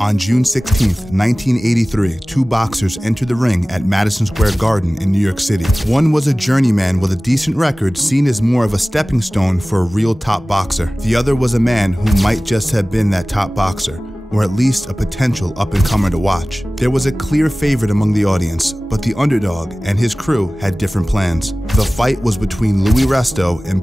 On June 16, 1983, two boxers entered the ring at Madison Square Garden in New York City. One was a journeyman with a decent record, seen as more of a stepping stone for a real top boxer. The other was a man who might just have been that top boxer or at least a potential up-and-comer to watch. There was a clear favorite among the audience, but the underdog and his crew had different plans. The fight was between Luis Resto and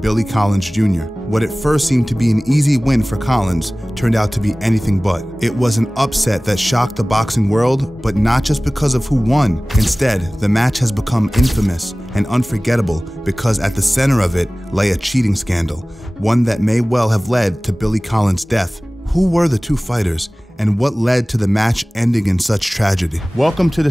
Billy Collins Jr. What at first seemed to be an easy win for Collins turned out to be anything but. It was an upset that shocked the boxing world, but not just because of who won. Instead, the match has become infamous and unforgettable because at the center of it lay a cheating scandal, one that may well have led to Billy Collins' death. Who were the two fighters and what led to the match ending in such tragedy? Welcome to the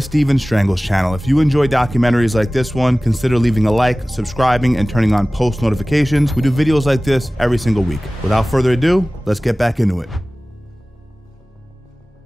Steven Strangles channel. If you enjoy documentaries like this one, consider leaving a like, subscribing, and turning on post notifications. We do videos like this every single week. Without further ado, let's get back into it.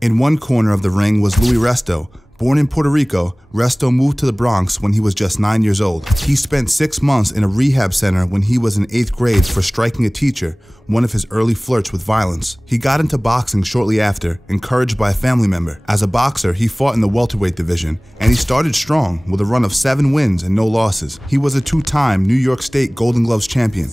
In one corner of the ring was Luis Resto, Born in Puerto Rico, Resto moved to the Bronx when he was just nine years old. He spent six months in a rehab center when he was in eighth grade for striking a teacher, one of his early flirts with violence. He got into boxing shortly after, encouraged by a family member. As a boxer, he fought in the welterweight division, and he started strong with a run of seven wins and no losses. He was a two-time New York State Golden Gloves champion.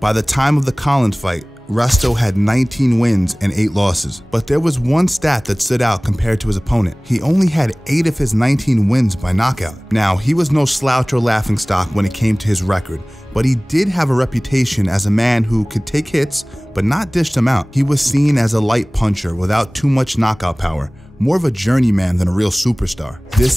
By the time of the Collins fight, Resto had 19 wins and 8 losses, but there was one stat that stood out compared to his opponent. He only had 8 of his 19 wins by knockout. Now, he was no slouch or laughingstock when it came to his record, but he did have a reputation as a man who could take hits but not dish them out. He was seen as a light puncher without too much knockout power, more of a journeyman than a real superstar. This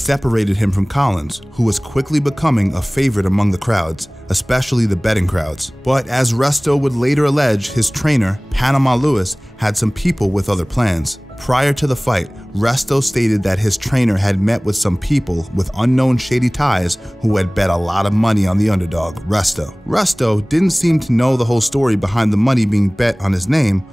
separated him from Collins, who was quickly becoming a favorite among the crowds, especially the betting crowds. But as Resto would later allege, his trainer, Panama Lewis, had some people with other plans. Prior to the fight, Resto stated that his trainer had met with some people with unknown shady ties who had bet a lot of money on the underdog, Resto. Resto didn't seem to know the whole story behind the money being bet on his name,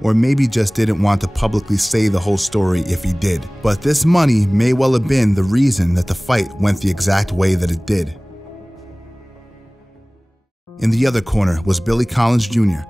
or maybe just didn't want to publicly say the whole story if he did. But this money may well have been the reason that the fight went the exact way that it did. In the other corner was Billy Collins Jr.,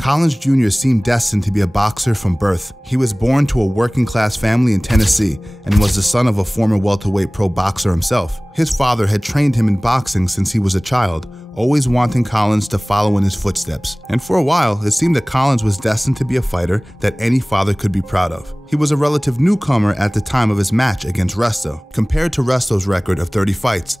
Collins Jr. seemed destined to be a boxer from birth. He was born to a working class family in Tennessee and was the son of a former welterweight pro boxer himself. His father had trained him in boxing since he was a child, always wanting Collins to follow in his footsteps. And for a while, it seemed that Collins was destined to be a fighter that any father could be proud of. He was a relative newcomer at the time of his match against Resto. Compared to Resto's record of 30 fights,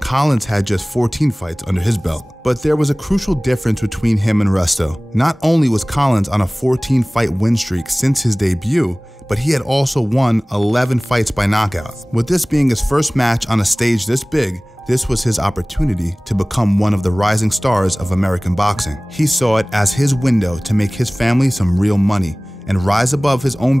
Collins had just 14 fights under his belt. But there was a crucial difference between him and Resto. Not only was Collins on a 14 fight win streak since his debut, but he had also won 11 fights by knockout. With this being his first match on a stage this big, this was his opportunity to become one of the rising stars of American boxing. He saw it as his window to make his family some real money and rise above his own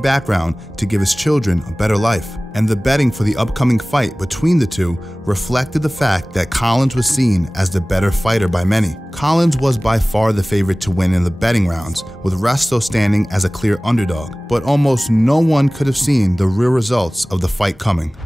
background to give his children a better life. And the betting for the upcoming fight between the two reflected the fact that Collins was seen as the better fighter by many. Collins was by far the favorite to win in the betting rounds, with Resto standing as a clear underdog, but almost no one could have seen the real results of the fight coming.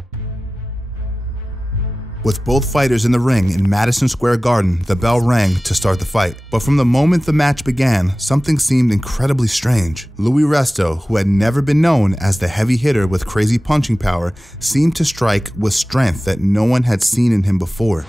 With both fighters in the ring in Madison Square Garden, the bell rang to start the fight. But from the moment the match began, something seemed incredibly strange. Luis Resto, who had never been known as the heavy hitter with crazy punching power, seemed to strike with strength that no one had seen in him before.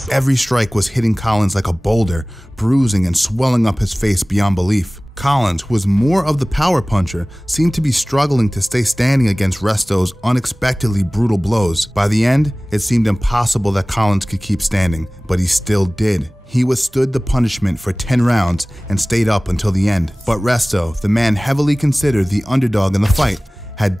Every strike was hitting Collins like a boulder, bruising and swelling up his face beyond belief. Collins, who was more of the power puncher, seemed to be struggling to stay standing against Resto's unexpectedly brutal blows. By the end, it seemed impossible that Collins could keep standing, but he still did. He withstood the punishment for 10 rounds and stayed up until the end. But Resto, the man heavily considered the underdog in the fight, had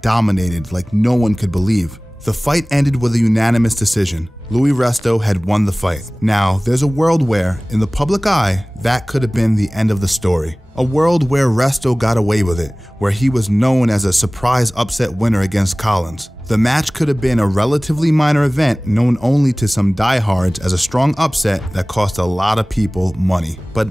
dominated like no one could believe. The fight ended with a unanimous decision. Luis Resto had won the fight. Now, there's a world where, in the public eye, that could have been the end of the story. A world where Resto got away with it, where he was known as a surprise upset winner against Collins. The match could have been a relatively minor event known only to some diehards as a strong upset that cost a lot of people money. But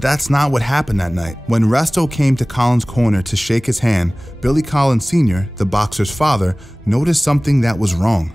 that's not what happened that night. When Resto came to Collins' corner to shake his hand, Billy Collins Sr., the boxer's father, noticed something that was wrong.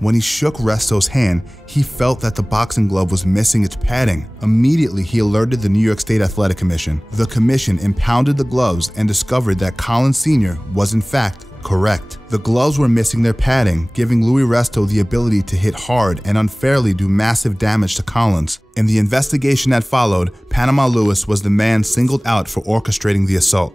When he shook Resto's hand, he felt that the boxing glove was missing its padding. Immediately, he alerted the New York State Athletic Commission. The commission impounded the gloves and discovered that Collins Sr. was in fact correct. The gloves were missing their padding, giving Luis Resto the ability to hit hard and unfairly do massive damage to Collins. In the investigation that followed, Panama Lewis was the man singled out for orchestrating the assault.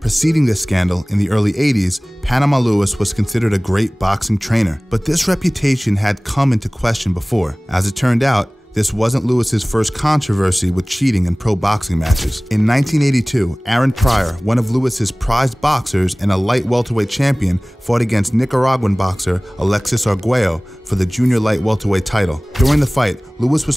Preceding this scandal, in the early 80s, Panama Lewis was considered a great boxing trainer, but this reputation had come into question before. As it turned out, this wasn't Lewis's first controversy with cheating in pro boxing matches. In 1982, Aaron Pryor, one of Lewis's prized boxers and a light welterweight champion, fought against Nicaraguan boxer Alexis Arguello for the junior light welterweight title. During the fight, Lewis was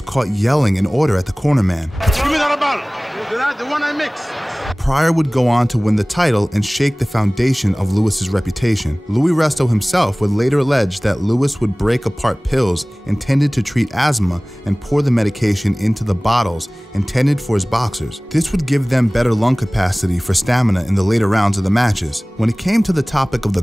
caught yelling an order at the corner man. Give me that ball. The one I mix. Pryor would go on to win the title and shake the foundation of Lewis's reputation. Luis Resto himself would later allege that Lewis would break apart pills intended to treat asthma and pour the medication into the bottles intended for his boxers. This would give them better lung capacity for stamina in the later rounds of the matches. When it came to the topic of the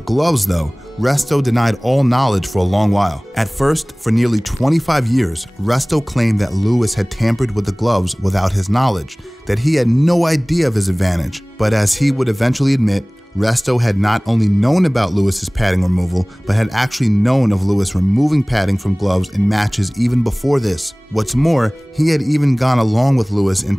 gloves though, Resto denied all knowledge for a long while. At first, for nearly 25 years, Resto claimed that Lewis had tampered with the gloves without his knowledge, that he had no idea of his advantage. But as he would eventually admit, Resto had not only known about Lewis's padding removal, but had actually known of Lewis removing padding from gloves in matches even before this. What's more, he had even gone along with Lewis in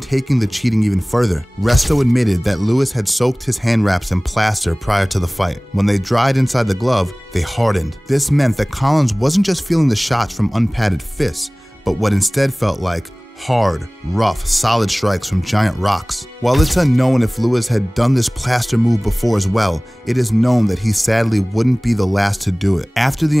taking the cheating even further. Resto admitted that Lewis had soaked his hand wraps in plaster prior to the fight. When they dried inside the glove, they hardened. This meant that Collins wasn't just feeling the shots from unpadded fists, but what instead felt like hard, rough, solid strikes from giant rocks. While it's unknown if Lewis had done this plaster move before as well, it is known that he sadly wouldn't be the last to do it. After the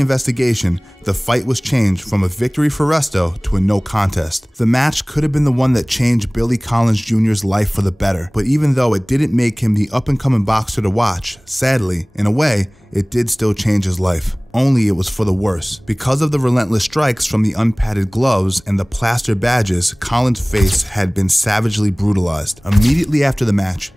investigation, the fight was changed from a victory for Resto to a no contest. The match could have been the one that changed Billy Collins Jr.'s life for the better, but even though it didn't make him the up and coming boxer to watch, sadly, in a way, it did still change his life. Only it was for the worse. Because of the relentless strikes from the unpadded gloves and the plaster badges, Collins' face had been savagely brutalized. Immediately after the match,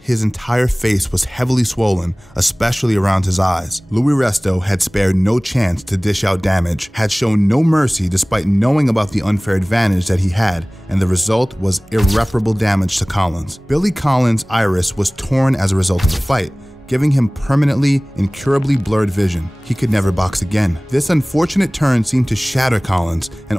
his entire face was heavily swollen, especially around his eyes. Luis Resto had spared no chance to dish out damage, had shown no mercy despite knowing about the unfair advantage that he had, and the result was irreparable damage to Collins. Billy Collins' iris was torn as a result of the fight, giving him permanently, incurably blurred vision. He could never box again. This unfortunate turn seemed to shatter Collins and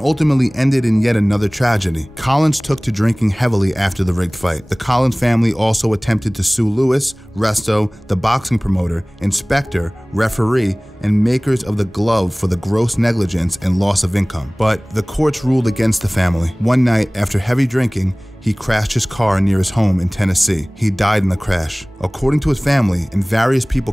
ultimately ended in yet another tragedy. Collins took to drinking heavily after the rigged fight. The Collins family also attempted to sue Lewis, Resto, the boxing promoter, inspector, referee, and makers of the glove for the gross negligence and loss of income. But the courts ruled against the family. One night, after heavy drinking, he crashed his car near his home in Tennessee. He died in the crash. According to his family and various people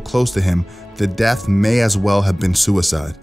close to him, the death may as well have been suicide.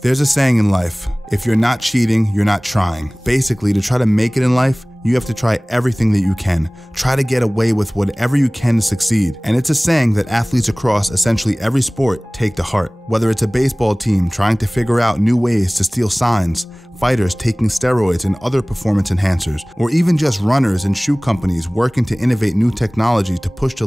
There's a saying in life if you're not cheating, you're not trying. Basically, to try to make it in life, you have to try everything that you can. Try to get away with whatever you can to succeed. And it's a saying that athletes across essentially every sport take to heart. Whether it's a baseball team trying to figure out new ways to steal signs, fighters taking steroids and other performance enhancers, or even just runners and shoe companies working to innovate new technology to push the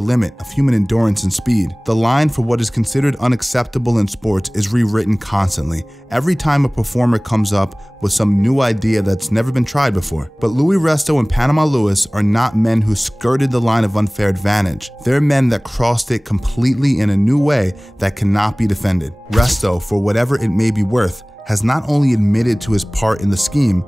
limit of human endurance and speed. The line for what is considered unacceptable in sports is rewritten constantly, every time a performer comes up with some new idea that's never been tried before. But Luis Resto and Panama Lewis are not men who skirted the line of unfair advantage. They're men that crossed it completely in a new way that cannot be defended. Resto, for whatever it may be worth, has not only admitted to his part in the scheme,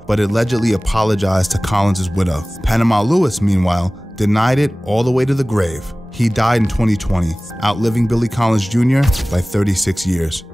but allegedly apologized to Collins' widow. Panama Lewis, meanwhile, denied it all the way to the grave. He died in 2020, outliving Billy Collins Jr. by 36 years.